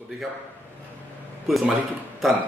สวัสดีครับ เพื่อนสมาชิกทุกท่าน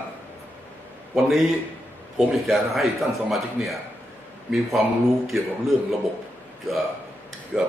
วันนี้ผมอยากจะให้ท่านสมาชิกเนี่ย มีความรู้เกี่ยวกับเรื่องระบบ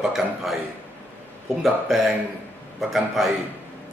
ประกันภัย ผมดัดแปลงประกันภัย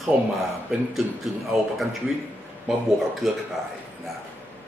เข้ามาเป็นกึ่งกึ่งๆเอาประกันชีวิต มาบวกกับเครือข่ายนะ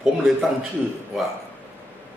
ผมเลยตั้งชื่อว่า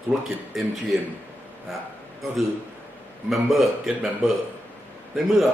ธุรกิจ MGM นะก็คือ Member Get Member ในเมื่อ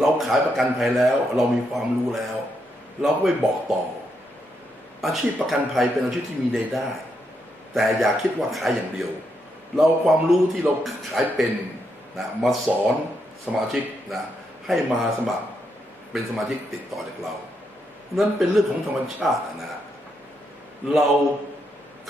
เราขายประกันภัยแล้ว เรามีความรู้แล้ว เราก็ไปบอกต่อ อาชีพประกันภัยเป็นอาชีพที่มีรายได้ แต่อย่าคิดว่าขายอย่างเดียว เราความรู้ที่เราขายเป็นนะมาสอนสมาชิกนะให้มาสมัครเป็นสมาชิกติดต่อจากเรา นั้นเป็นเรื่องของธรรมชาตินะเรา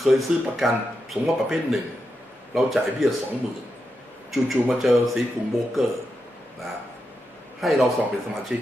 เคยซื้อประกันสมมติว่าประเภทหนึ่ง เราจ่ายเบี้ยสองหมื่นจู่ๆมาเจอสีกลุ่มโบเกอร์นะให้เราสอบเป็นสมาชิก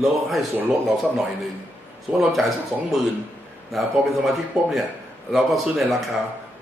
แล้วให้ส่วนลดเราสักหน่อยหนึ่งสมมติเราจ่ายสักสองหมื่นนะพอเป็นสมาชิกปุ๊บเนี่ย เราก็ซื้อในราคา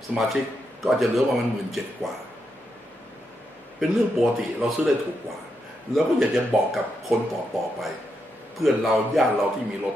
สมาชิกก็อาจจะเหลือประมาณหมื่นเจ็ดกว่า เป็นเรื่องปกติเราซื้อได้ถูกกว่า แล้วก็อยากจะบอกกับคนต่อต่อๆไป เพื่อนเราญาติเราที่มีรถ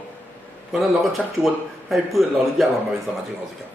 เพราะฉะนั้นเราก็ชักชวนให้เพื่อนเราหรือญาติเรามาเป็นสมาชิกเราสิครับ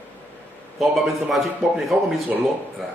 พอมาเป็นสมาชิกปุ๊บเนี่ยเขาก็มีส่วนลดนะ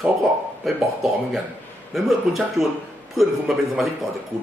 เขาก็ไปบอกต่อเหมือนกันในเมื่อคุณชักชวนเพื่อนคุณมาเป็นสมาชิกต่อจากคุณ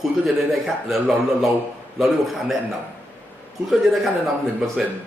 คุณก็จะได้ได้ค่าเราเราเราเราเรียกว่าค่าแนะนำคุณก็จะได้ค่าแนะนำหนึ่งเปอร์เซ็นต์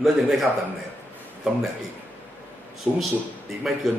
แล้วยังได้ค่าตำแหน่งตำแหน่งอีก สูงสุดอีกไม่เกิน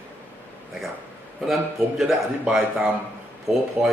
6.7 นะครับ เพราะฉะนั้นผมจะได้อธิบายตามโพพอย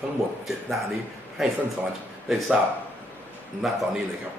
ทั้งหมด 7 หน้านี้ให้ท่านสมาชิกได้ทราบณตอนนี้เลยครับ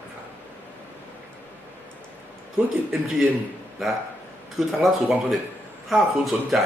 ธุรกิจ MGM นะคือทางลัดสู่ความสำเร็จ ถ้าคุณสนใจ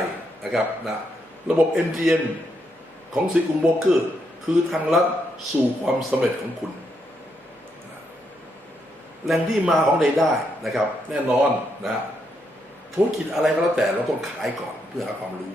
นะครับนะระบบ MGM ของสีกุงโบกเกอร์ คือทางลัดสู่ความสำเร็จของคุณ แหล่งที่มาของรายได้นะครับ แน่นอนนะธุรกิจอะไรก็แล้วแต่เราต้องขายก่อนเพื่อหาความรู้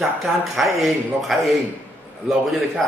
จากการขายเองเราขายเอง เราก็จะได้ค่า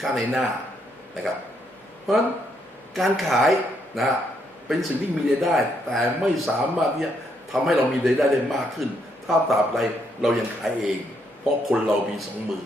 ค่าในหน้านะครับ เพราะฉะนั้นการขายนะเป็นสิ่งที่มีรายได้ แต่ไม่สามารถที่จะทำให้เรามีรายได้ได้มากขึ้น ถ้าตราบใดเรายังขายเอง เพราะคนเรามีสองมือ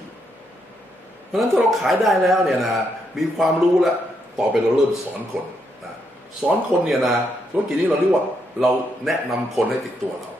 เพราะฉะนั้นถ้าเราขายได้แล้วเนี่ยนะมีความรู้แล้วต่อไปเราเริ่มสอนคนนะสอนคนเนี่ยนะธุรกิจนี้เราเรียกว่าเราแนะนำคนให้ติดตัวเรา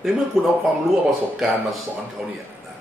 ในเมื่อคุณเอาความรู้ประสบการณ์มาสอนเขาเนี่ยนะ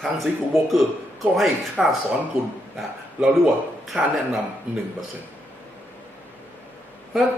ทางสีกูโบรกเกอร์ก็ให้ค่าสอนคุณนะเราเรียกว่าค่าแนะนำหนึ่งเปอร์เซ็นต์เพราะฉะนั้น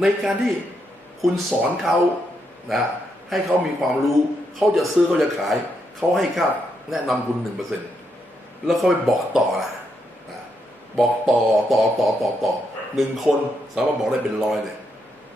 ในการที่คุณสอนเขานะให้เขามีความรู้เขาจะซื้อเขาจะขาย เขาให้ค่าแนะนำคุณหนึ่งเปอร์เซ็นต์แล้วเขาไปบอกต่อล่ะนะบอกต่อต่อต่อต่อต่อหนึ่งคนสามารถบอกได้เป็นร้อยเลย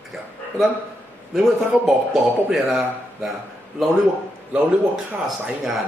นะครับเพราะฉะนั้นในเมื่อถ้าเขาบอกต่อปุ๊บเนี่ยนะนะเราเรียกว่าเราเรียกว่าค่าสายงาน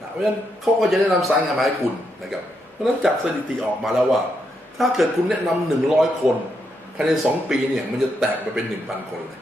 นะเพราะฉะนั้นเขาก็จะแนะนำสายงานมาให้คุณนะครับ เพราะฉะนั้นจากสถิติออกมาแล้วว่า ถ้าเกิดคุณแนะนำหนึ่งร้อยคนภายในสองปีเนี่ยมันจะแตกไปเป็นหนึ่งพันคนเลย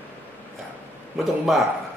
นะไม่ต้องมากนะ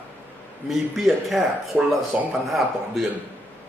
มีเบี้ยแค่คนละสองพันห้าต่อเดือน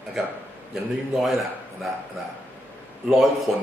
นะครับ อย่างน้อยๆนะนะนะร้อยคน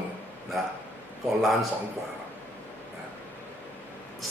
นะก็ล้านสองกว่า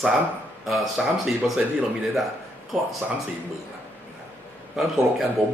สามเอ่อสามสี่เปอร์เซ็นที่เรามีรายได้ ก็สามสี่หมื่นละนะเพราะฉะนั้นโปรแกรมผม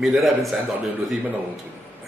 มีรายได้เป็นแสนต่อเดือนโดยที่ไม่ต้องลงทุนค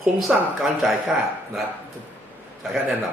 โครงสร้างการจ่ายค่านะจ่ายค่าแนะน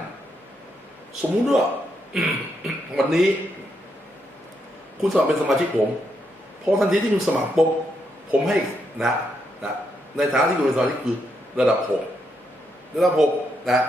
ำสมมุติว่าวันนี้ คุณสมัครเป็นสมาชิกผมพอทันทีที่คุณสมัครปุ๊บผมให้นะนะในฐานะที่คุณเป็นสมาชิกคือระดับหกระดับหกนะ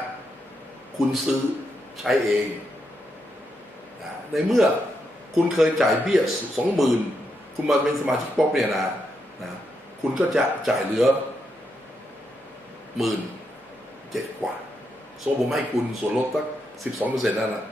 คุณซื้อใช้เองนะในเมื่อคุณเคยจ่ายเบี้ยสองหมื่นคุณมาเป็นสมาชิกปุ๊บเนี่ยนะนะ คุณก็จะจ่ายเหลือหมื่นเจ็ดกว่าโซ่ผมให้คุณส่วนลดสักสิบสองเปอร์เซ็นต์นั่นแหละ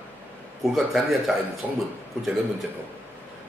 คุณก็แทนที่จะจ่ายสองหมื่นคุณจ่ายเหลือหมื่นเจ็ดหก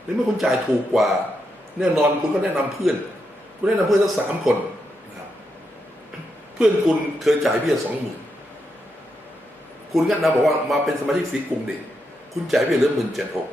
ในเมื่อคุณจ่ายถูกกว่าแน่นอนคุณก็แนะนำเพื่อน คุณแนะนำเพื่อนสักสามคนนะครับ เพื่อนคุณเคยจ่ายเบี้ยสองหมื่นคุณก็นะบอกว่ามาเป็นสมาชิกสีกรุงเด็กคุณจ่ายเบี้ยเหลือหมื่นเจ็ดหก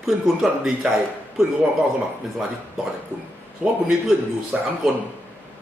เพื่อนคุณก็ดีใจ เพื่อนคุณก็ก็สมัครเป็นสมาชิกต่อจากคุณสมมติว่าคุณมีเพื่อนอยู่สามคน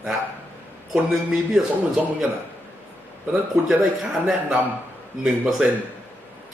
นะคนหนึ่งมีเบี้ยสองหมื่นสองหมื่นกันอะเพราะฉะนั้นคุณจะได้ค่าแนะนำหนึ่งเปอร์เซ็น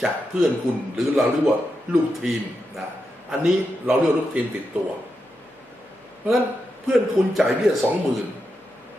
จากเพื่อนคุณหรือเราเรียกว่าลูกทีมนะ อันนี้เราเรียกว่าลูกทีมติดตัว เพราะฉะนั้นเพื่อนคุณจ่ายเบี้ยสองหมื่น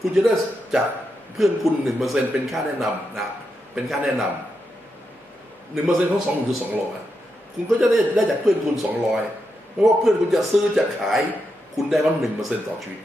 คุณจะได้จากเพื่อนคุณหนึ่งเปอร์เซ็นเป็นค่าแนะนำนะเป็นค่าแนะนำหนึ่งเปอร์เซ็นของสองหนึ่งคือสองร้อยคุณก็จะได้ได้จากเพื่อนคุณสองร้อยไม่ว่าเพื่อนคุณจะซื้อจะขาย คุณได้วันหนึ่งเปอร์เซ็นต่อชีวิต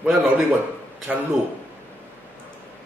เมื่อเราเรียกว่าชั้นลูก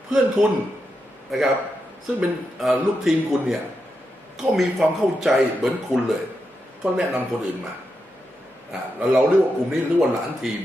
เพื่อนคุณนะครับ ซึ่งเป็นลูกทีมคุณเนี่ยก็มีความเข้าใจเหมือนคุณเลย ก็แนะนำคนอื่นมาอ่าเราเรียกว่ากลุ่มนี้เรียกว่าหลานทีม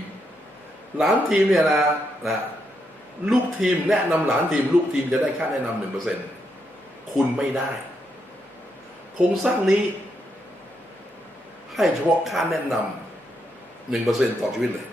หลานทีมเนี่ยนะนะลูกทีมแนะนำหลานทีม ลูกทีมจะได้ค่าแนะนำหนึ่งเปอร์เซ็นคุณไม่ได้โครงสร้างนี้ ให้เฉพาะค่าแนะนำหนึ่งเปอร์เซ็นต่อชีวิตเลย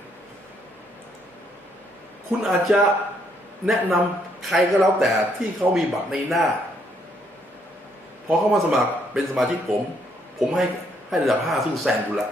คุณอาจจะแนะนำใครก็แล้วแต่ที่เขามีบัตรในหน้าพอเข้ามาสมัครเป็นสมาชิกผม ผมให้ ให้ระดับห้าซึ่งแซงคุณละ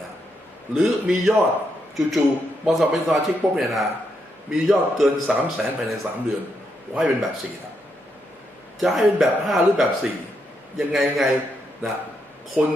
นะหรือมียอดจู่ๆบอสอบเป็นสมาชิกปุ๊บเนี่ยนะมียอดเกินสามแสนภายในสามเดือนผมให้เป็นแบบสี่นะจะให้เป็นแบบห้าหรือแบบสี่ยังไงไงนะคน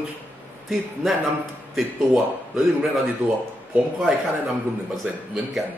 ที่แนะนำติดตัว หรือที่คุณแนะนำติดตัว ผมก็ให้ค่าแนะนำคุณหนึ่งเปอร์เซ็นเหมือนกัน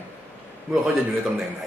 เมื่อเขาจะอยู่ในตำแหน่งไหน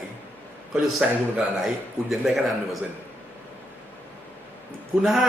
เขาจะแซงคุณขนาดไหน คุณยังได้คะแนะนำหนึ่งเปอร์เซ็นต์คุณห้า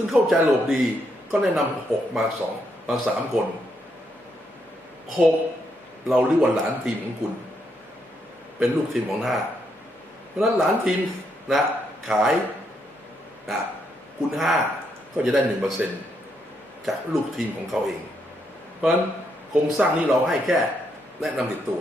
ซึ่งเข้าใจระบบดีก็แนะนำหกมาสองมาสามคนหกเราเรียกว่าหลานทีมของคุณ เป็นลูกทีมของห้าเพราะฉะนั้นหลานทีมนะขายนะคุณห้าก็จะได้หนึ่งเปอร์เซ็นจากลูกทีมของเขาเอง เพราะฉะนั้นโครงสร้างนี้เราให้แค่แนะนำติดตัว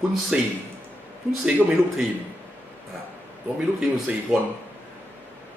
คุณสี่คุณสี่ก็มีลูกทีมนะผมมีลูกทีมสี่คน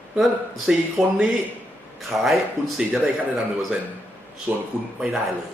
เพราะฉะนั้นสี่คนนี้ขายคุณสี่จะได้ค่าแนะนำหนึ่งเปอร์เซ็นต์ส่วนคุณไม่ได้เลย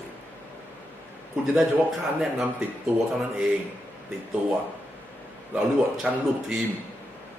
คุณจะได้เฉพาะค่าแนะนำติดตัวเท่านั้นเอง ติดตัว เราเรียกว่าชั้นลูกทีม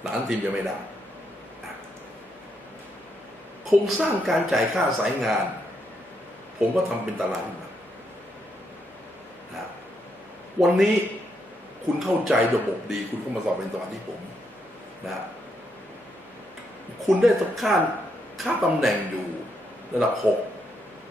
หลานทีมจะไม่ได้โครงสร้างการจ่ายค่าสายงาน ผมก็ทำเป็นตารางขึ้นมานะวันนี้คุณเข้าใจระบบดี คุณก็มาสอบเป็นสมาชิกผมนะ คุณได้สักค่าค่าตำแหน่งอยู่ระดับหก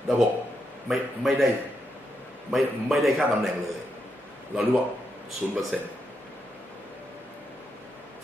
ระดับหกไม่ไม่ได้ไม่ไม่ได้ค่าตำแหน่งเลย เราเรียกว่าศูนย์เปอร์เซ็นต์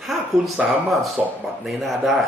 ถ้าคุณสามารถสอบบัตรในหน้าได้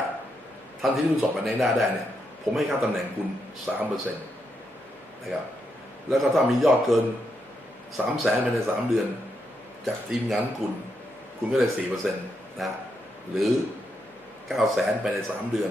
ทันทีที่คุณสอบบัตรในหน้าได้เนี่ย ผมให้ค่าตำแหน่งคุณสามเปอร์เซ็นต์นะครับ แล้วก็ถ้ามียอดเกินสามแสนภายในสามเดือน จากทีมงานคุณ คุณก็ได้สี่เปอร์เซ็นต์นะ หรือ เก้าแสนภายในสามเดือน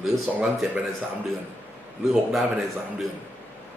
หรือสองล้านเจ็ดภายในสามเดือน หรือหกล้านภายในสามเดือน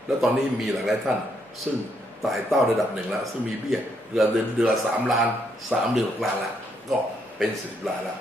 แล้วตอนนี้มีหลายหลายท่าน ซึ่งไต่เต้าระดับหนึ่งแล้ว ซึ่งมีเบี้ยเดือนเดือนเดือนสามล้านสามเดือนหกล้านละก็เป็นสิบล้านละ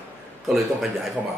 ก็เลยต้องขยายเข้ามา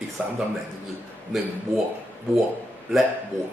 อีกสามตำแหน่งก็คือหนึ่งบวกบวกและบวก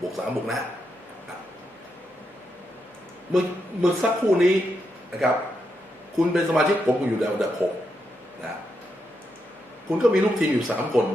บวกสามบวกนะเมื่อเมื่อสักครู่นี้นะครับ คุณเป็นสมาชิกผมคุณอยู่ในระดับหก คุณก็มีลูกทีมอยู่สามคน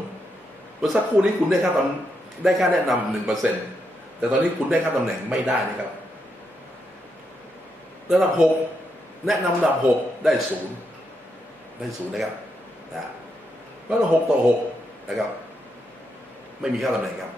เมื่อสักครู่นี้คุณได้ค่าตำได้ค่าแนะนำหนึ่งเปอร์เซ็นแต่ตอนนี้คุณได้ค่าตำแหน่งไม่ได้นะครับระดับหกแนะนำระดับหกได้ศูนย์ได้ศูนย์นะครับนะแล้วหกต่อหกนะครับ ไม่มีค่าตำแหน่งครับ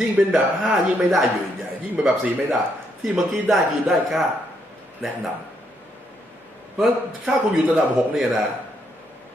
ยิ่งเป็นแบบห้ายิ่งไม่ได้อยู่ใหญ่ ยิ่งเป็นแบบสี่ไม่ได้ ที่เมื่อกี้ได้คือได้ค่าแนะนำเพราะฉะนั้นถ้าคุณอยู่ระดับหกเนี่ยนะ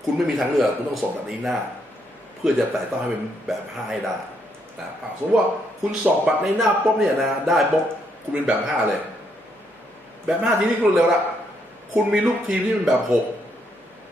คุณไม่มีทางเลือกคุณต้องส่งแบบนี้หน้า เพื่อจะไต่เต้าให้เป็นแบบห้าให้ได้นะอะสมมติว่าคุณสอบบัตรในหน้าปุ๊บเนี่ยนะได้ปุ๊บคุณเป็นแบบห้าเลย แบบห้าทีนี้คุณเร็วละคุณมีลูกทีมที่เป็นแบบหก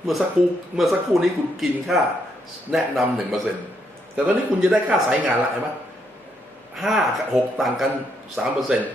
เมื่อสักครู่เมื่อสักครู่นี้คุณกินค่าแนะนำหนึ่งเปอร์เซ็นต์แต่ตอนนี้คุณจะได้ค่าสายงานละเห็นไหมห้ากับหกต่างกันสามเปอร์เซ็นต์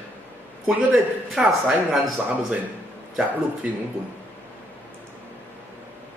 คุณก็ได้ค่าสายงานสามเปอร์เซ็นต์จากลูกทีมของคุณ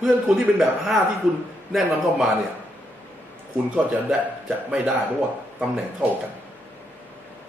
พื่อนคุณที่เป็นแบบห้าที่คุณแนะนำเข้ามาเนี่ย คุณก็จะได้จะไม่ได้เพราะว่าตำแหน่งเท่ากัน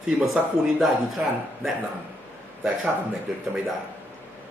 ที่มาสักคู่นี้ได้คือค่าแนะนำแต่ค่าตำแหน่งจะไม่ได้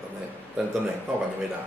ตำแหน่งแต่ตำแหน่งเท่ากันจะไม่ได้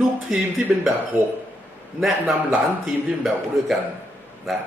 ลูกทีมที่เป็นแบบหกแนะนำหลานทีมที่เป็นแบบหกด้วยกันนะ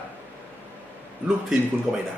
ลูกทีมคุณก็ไม่ได้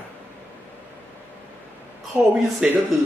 ข้อวิเศษก็คือ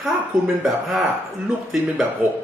ถ้าคุณเป็นแบบห้าลูกทีมเป็นแบบหก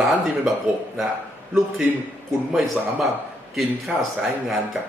ลานทีมเป็นแบบหกนะลูกทีมคุณไม่สามารถกินค่าสายงานกับ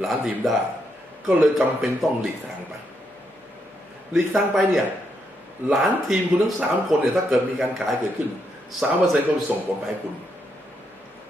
หลานทีมได้ ก็เลยจำเป็นต้องหลีกทางไปหลีกทางไปเนี่ยหลานทีมคุณทั้งสามคนเนี่ยถ้าเกิดมีการขายเกิดขึ้นสามเปอร์เซ็นต์ก็ส่งผลไปให้คุณ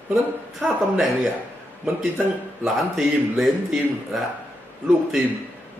เพราะฉะนั้นค่าตำแหน่งเนี่ยมันกินทั้งหลานทีมเลนทีมนะลูกทีม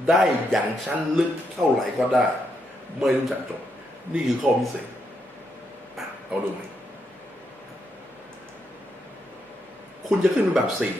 ได้อย่างชั้นลึกเท่าไหร่ก็ได้ ไม่รู้จักจบ นี่คือข้อพิเศษเอาดูไหม คุณจะขึ้นเป็นแบบสี่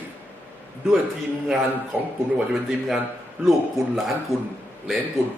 ด้วยทีมงานของคุณไม่ว่าจะเป็นทีมงาน ลูกคุณหลานคุณเหลนคุณ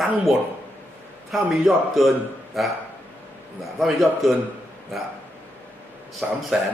ทั้งหมด ถ้ามียอดเกินนะนะถ้ามียอดเกินนะสามแสน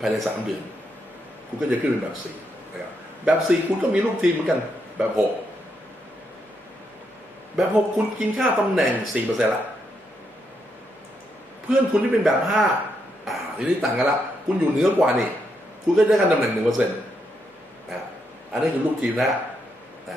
ภายในสามเดือน คุณก็จะขึ้นเป็นแบบสี่นะครับแบบสี่คุณก็มีลูกทีมเหมือนกัน แบบหกแบบหกคุณกินค่าตำแหน่งสี่เปอร์เซ็นต์ละ เพื่อนคุณที่เป็นแบบห้าอ่า ทีนี้ต่างกันละ คุณอยู่เหนือกว่านี่ คุณก็ได้ค่าตำแหน่งหนึ่งเปอร์เซ็นต์นะอันนี้คือลูกทีมนะนะ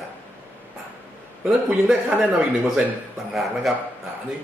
อะเพราะฉะนั้นคุณยังได้ค่าแนะนำอีกหนึ่งเปอร์เซ็นต์ต่างหากนะครับอ่าอันนี้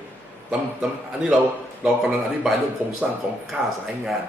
ตำตำอันนี้เราเรากำลังอธิบายเรื่องโครงสร้างของค่าสายงาน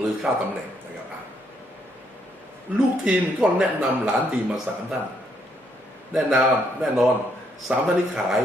หรือค่าตำแหน่งนะครับลูกทีมก็แนะนำหลานทีมมาสามท่านแน่นอนแน่นอนสามท่านที่ขาย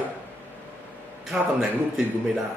ค่าตำแหน่งลูกทีมคุณไม่ได้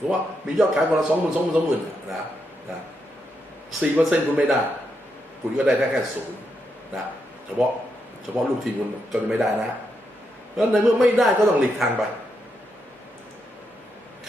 เพราะว่ามียอดขายคนละสองหมื่นสองหมื่นสองหมื่นนะนะสี่เปอร์เซ็นต์คุณไม่ได้ คุณก็ได้แค่แค่ศูนย์นะเฉพาะเฉพาะลูกทีมคุณก็จะไม่ได้นะแล้วในเมื่อไม่ได้ก็ต้องหลีกทางไป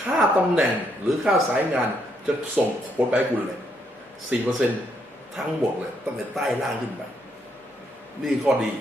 ค่าตำแหน่งหรือค่าสายงานจะส่งผลไปให้คุณเลยสี่เปอร์เซ็นต์ทั้งหมดเลยตั้งแต่ใต้ล่างขึ้นไป นี่ข้อดี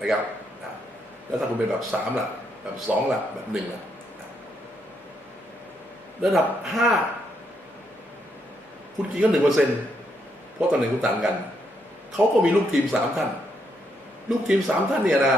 นะครับนะแล้วถ้าคุณเป็นแบบสามล่ะ แบบสองล่ะ แบบหนึ่งล่ะ ระดับห้าคุณกินก็หนึ่งเปอร์เซ็นเพราะตำแหน่งคุณต่างกัน เขาก็มีลูกทีมสามท่าน ลูกทีมสามท่านเนี่ยนะ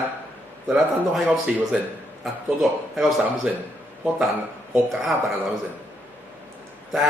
แต่ละท่านต้องให้เขาสี่เปอร์เซ็นต์อะตัวตัวให้เขาสามเปอร์เซ็นต์เพราะต่างหกกับห้าต่างสามเปอร์เซ็นต์แต่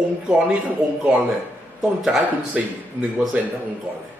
องค์กรนี้ทั้งองค์กรเลยต้องจ่ายคุณสี่หนึ่งเปอร์เซ็นต์ทั้งองค์กรเลย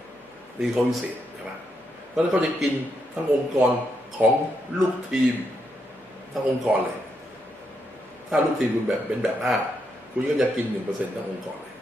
นี่เขาพิเศษใช่ไหมเพราะฉะนั้นเขาจะกินทั้งองค์กรของลูกทีมทั้งองค์กรเลย ถ้าลูกทีมคุณแบบเป็นแบบห้าคุณก็จะกินหนึ่งเปอร์เซ็นต์ทั้งองค์กรเลย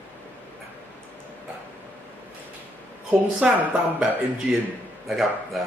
โครงสร้างตามแบบ NGM นะครับนะ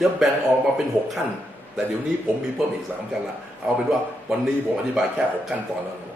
จะแบ่งออกมาเป็นหกขั้น แต่เดี๋ยวนี้ผมมีเพิ่มอีกสามขั้นละเอาเป็นว่าวันนี้ผมอธิบายแค่หกขั้นตอนแล้วนะ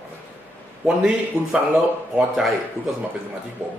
วันนี้คุณฟังแล้วพอใจ คุณก็สมัครเป็นสมาชิกผม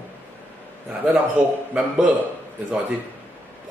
นะระดับหกเมมเบอร์เป็นสมาชิก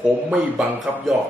ผมไม่บังคับยอด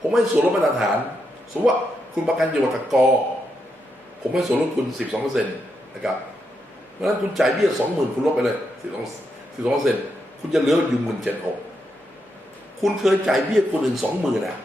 ผมให้ส่วนลดมาตรฐาน สมมติว่าคุณประกันอยู่กับกอ ผมให้ส่วนลดคุณสิบสองเปอร์เซ็นต์นะครับเพราะฉะนั้นคุณจ่ายเบี้ยสองหมื่นคุณลดไปเลยสิบสองสิบสองเปอร์เซ็นต์คุณจะเหลืออยู่หมื่นเจ็ดหกคุณเคยจ่ายเบี้ยคนอื่นสองหมื่นนะ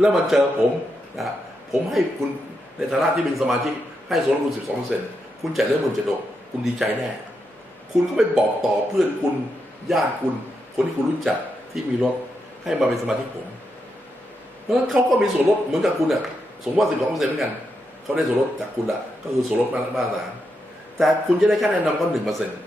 แล้วมาเจอผมนะผมให้คุณในฐานะที่เป็นสมาชิกให้ส่วนลดคุณสิบสองเปอร์เซ็นต์คุณจ่ายเหลือหมื่นเจ็ดหกคุณดีใจแน่ คุณก็ไปบอกต่อเพื่อนคุณญาติคุณ คนที่คุณรู้จักที่มีรถให้มาเป็นสมาชิกผมเพราะฉะนั้นเขาก็มีส่วนลดเหมือนกับคุณอะสมมติว่าสิบสองเปอร์เซ็นต์เหมือนกัน เขาได้ส่วนลดจากคุณอะก็คือส่วนลดมามาตรฐานแต่คุณจะได้ค่าแนะนำก็หนึ่งเปอร์เซ็นต์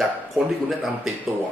จากคนที่คุณแนะนำติดตัว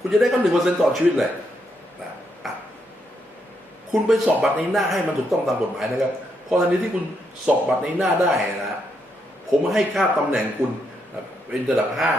คุณจะได้ก็หนึ่งเปอร์เซ็นต์ต่อชีวิตเลยนะะคุณไปสอบบัตรในหน้าให้มันถูกต้องตามกฎหมายนะครับพอทันทีที่คุณสอบบัตรในหน้าได้นะผมให้ค่าตำแหน่งคุณเป็นระดับห้า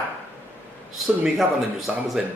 ซึ่งมีค่าตำแหน่งอยู่สามเปอร์เซ็นต์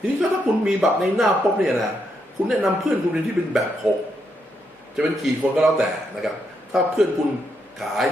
ทีนี้ถ้าคุณมีบัตรในหน้าปุ๊บเนี่ยนะคุณแนะนำเพื่อนคุณที่เป็นแบบหก จะเป็นกี่คนก็แล้วแต่นะครับ ถ้าเพื่อนคุณขาย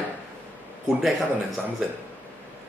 คุณได้ค่าตำแหน่งสามเปอร์เซ็นต์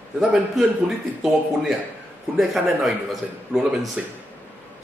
แต่ถ้าเป็นเพื่อนคุณที่ติดตัวคุณเนี่ย คุณได้ค่าแน่นอนอีกหนึ่งเปอร์เซ็นต์รวมแล้วเป็นสิบ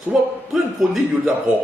สมมติว่าเพื่อนคุณที่อยู่ระดับหก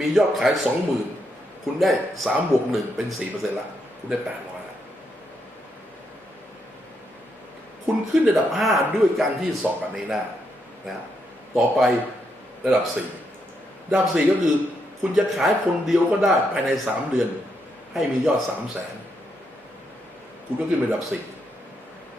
มียอดขายสองหมื่นคุณได้สามบวกหนึ่งเป็นสี่เปอร์เซ็นต์ละคุณได้แปดร้อยละคุณขึ้นระดับห้าด้วยการที่สอบแบบในหน้านะต่อไประดับสี่ระดับสี่ก็คือ คุณจะขายคนเดียวก็ได้ภายในสามเดือน ให้มียอดสามแสนคุณก็ขึ้นไประดับสี่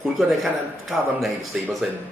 คุณก็ได้ค่านั้นค่าตำแหน่งอีกสี่เปอร์เซ็นต์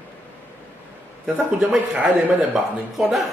แต่ถ้าคุณจะไม่ขายเลยไม่ได้บาทหนึ่งก็ได้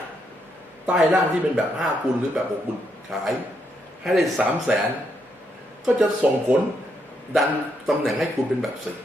ใต้ล่างที่เป็นแบบห้าคุณหรือแบบหกคุณขาย ให้ได้สามแสนก็จะส่งผลดันตำแหน่งให้คุณเป็นแบบสี่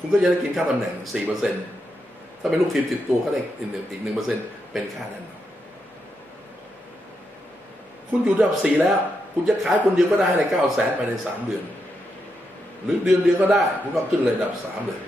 คุณก็จะได้กินค่าตำแหน่งสี่เปอร์เซ็นต์ถ้าเป็นลูกทีมติดตัวก็ได้อีกหนึ่งเปอร์เซ็นต์เป็นค่าแน่นอน คุณอยู่ระดับสี่แล้ว คุณจะขายคนเดียวก็ได้ในเก้าแสนภายในสามเดือน หรือเดือนเดียวก็ได้ คุณก็ขึ้นเลยระดับสามเลย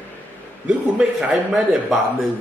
หรือคุณไม่ขายแม้แต่บาทหนึ่ง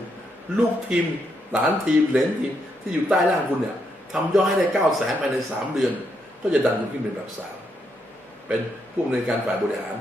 ลูกทีมหลานทีมเหลนทีมที่อยู่ใต้ล่างคุณเนี่ยทำย่อยให้ได้เก้าแสนภายในสามเดือน ก็จะดันคุณขึ้นเป็นระดับสามเป็นผู้อำนวยการฝ่ายบริหาร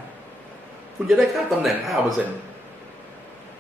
คุณจะได้ค่าตำแหน่งห้าเปอร์เซ็นต์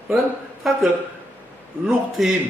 เพราะฉะนั้นถ้าเกิดลูกทีม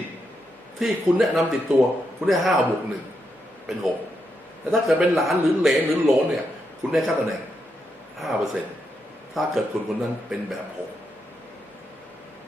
ที่คุณแนะนำติดตัว คุณได้ห้าบวกหนึ่งเป็นหก แต่ถ้าเกิดเป็นหลานหรือเหลนหรือโหลนเนี่ย คุณได้ค่าตำแหน่งห้าเปอร์เซ็นถ้าเกิดคนคนนั้นเป็นแบบหก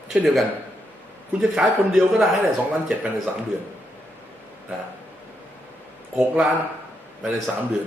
เช่นเดียวกัน คุณจะขายคนเดียวก็ได้ให้ได้สองล้านเจ็ดภายในสามเดือนนะหกล้านภายในสามเดือน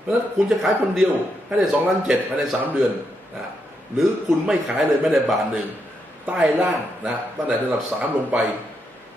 เพราะฉะนั้นคุณจะขายคนเดียวให้ได้สองล้านเจ็ดภายในสามเดือนนะหรือคุณไม่ขายเลยไม่ได้บาทหนึ่งใต้ล่างนะตั้งแต่ระดับสามลงไป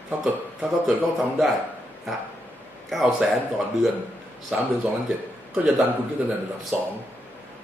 ถ้าเกิดถ้าเขาเกิดเขาทำได้นะ เก้าแสนต่อเดือนสามเดือนสองล้านเจ็ดก็จะดันคุณขึ้นตำแหน่งระดับสอง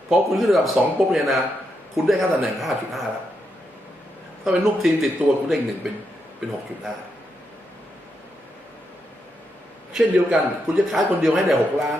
พอคุณขึ้นระดับสองปุ๊บเนี่ยนะคุณได้ค่าตำแหน่งห้าจุดห้าแล้วถ้าเป็นลูกทีมติดตัวคุณได้หนึ่งเป็นเป็นหกจุดห้าเช่นเดียวกัน คุณจะขายคนเดียวให้ได้หกล้าน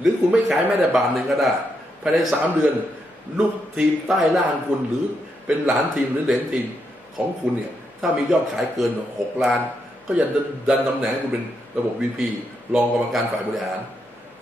หรือคุณไม่ขายแม้แต่บาทหนึ่งก็ได้ ภายในสามเดือน ลูกทีมใต้ล่างคุณหรือเป็นหลานทีมหรือเหลนทีมของคุณเนี่ย ถ้ามียอดขายเกินหกล้าน ก็จะดันดันตำแหน่งคุณเป็นระบบ VP รองกรรมการฝ่ายบริหาร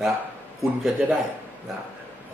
นะคุณก็จะได้นะ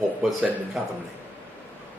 หกเปอร์เซ็นต์เป็นค่าตำแหน่ง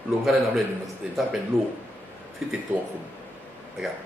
รวมค่าได้นำเรียนหนึ่งเปอร์เซ็นต์ถ้าเป็นลูกที่ติดตัวคุณนะครับ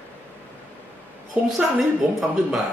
โครงสร้างนี้ผมทำขึ้นมา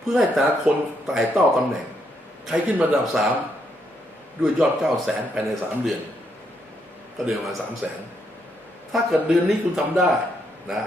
เพื่อให้แต่ละคนไต่เต้าตำแหน่ง ใครขึ้นมาดับสามด้วยยอดเก้าแสนภายในสามเดือน ก็เดือนมาสามแสนถ้าเกิดเดือนนี้คุณทำได้นะ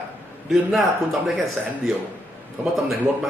เดือนหน้าคุณทำได้แค่แสนเดียวถามว่าตำแหน่งลดไหม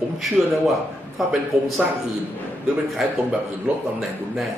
ผมเชื่อนะว่า ถ้าเป็นโครงสร้างอื่น หรือเป็นขายตรงแบบอื่นลดตำแหน่งคุณแน่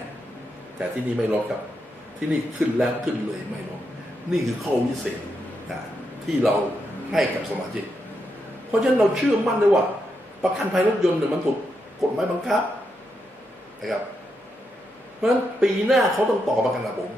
แต่ที่นี่ไม่ลดครับ ที่นี่ขึ้นแล้วขึ้นเลยไม่ลดนี่คือข้อวิเศษที่เราให้กับสมาชิก เพราะฉะนั้นเราเชื่อมั่นเลยว่า ประกันภัยรถยนต์เนี่ยมันถูกกฎหมายบังคับนะครับ เพราะฉะนั้นปีหน้าเขาต้องต่อประกันกับผม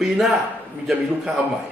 ปีหน้ามันจะมีลูกค้าใหม่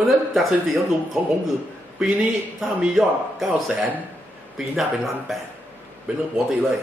ราะฉะนั้นจากสถิติของผมของผมคือ ปีนี้ถ้ามียอดเก้าแสนปีหน้าเป็นล้านแปดเป็นเรื่องปกติเลย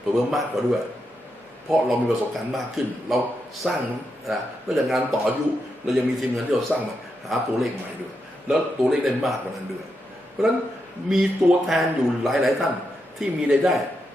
เพิ่มมากกว่าด้วย เพราะเรามีประสบการณ์มากขึ้น เราสร้างนะนอกจากงานต่ออายุ เรายังมีทีมงานที่เราสร้างมาหาตัวเลขใหม่ด้วย แล้วตัวเลขได้มากกว่านั้นด้วย เพราะฉะนั้นมีตัวแทนอยู่หลาย ๆ ท่านที่มีรายได้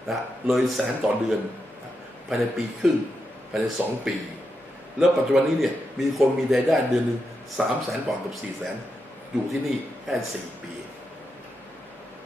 นะเลยแสนต่อเดือนภายในปีครึ่งภายในสองปี แล้วปัจจุบันนี้เนี่ยมีคนมีรายได้เดือนหนึ่ง สามแสนกว่ากับสี่แสนอยู่ที่นี่แค่สี่ปี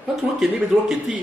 เพราะธุรกิจนี้เป็นธุรกิจที่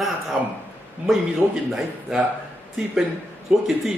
น่าทำไม่มีธุรกิจไหนนะที่เป็นธุรกิจที่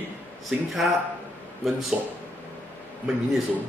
สินค้าเงินสด ไม่มีหนี่สูง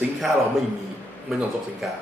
สินค้าเราไม่มีไม่ต้องส่งสินค้า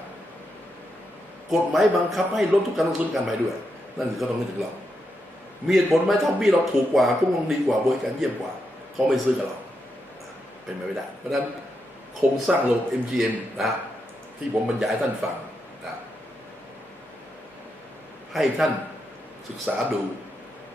กฎหมายบังคับให้ลดทุกการลงทุนการไปด้วย นั่นคือเขาต้องนึกถึงเรา มีเหตุผลไหมถ้าบี้เราถูกกว่าคุ้มครองดีกว่าบริการเยี่ยมกว่า เขาไม่ซื้อกับเรา เป็นไปไม่ได้ เพราะฉะนั้น โครงสร้างระบบ MGM นะที่ผมบรรยายท่านฟังนะให้ท่านศึกษาดู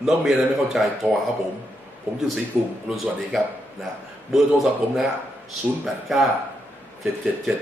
แล้วมีอะไรไม่เข้าใจโทรหาผม ผมชื่อศรีกลุ่มรุนสวัสดีครับนะเบอร์โทรศัพท์ผมนะ 089 777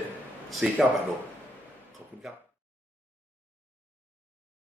4986ขอบคุณครับ